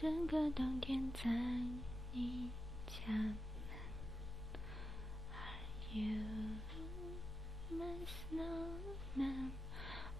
整个冬天在你家门。Are you my snowman？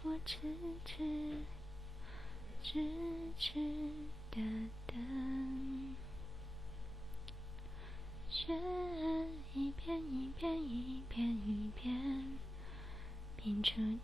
我痴痴痴痴的等，雪一片一片一片一片，拼出你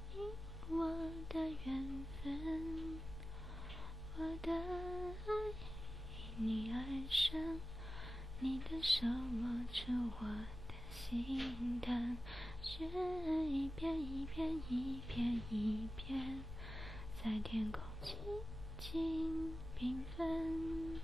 我的缘分。我的你爱上，你的手握住我的心疼，雪一片一片一片一片，在天空静静缤纷。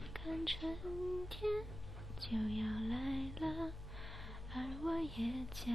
眼看春天就要来了，而我也将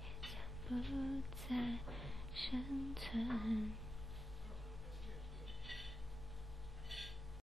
也将不再生存。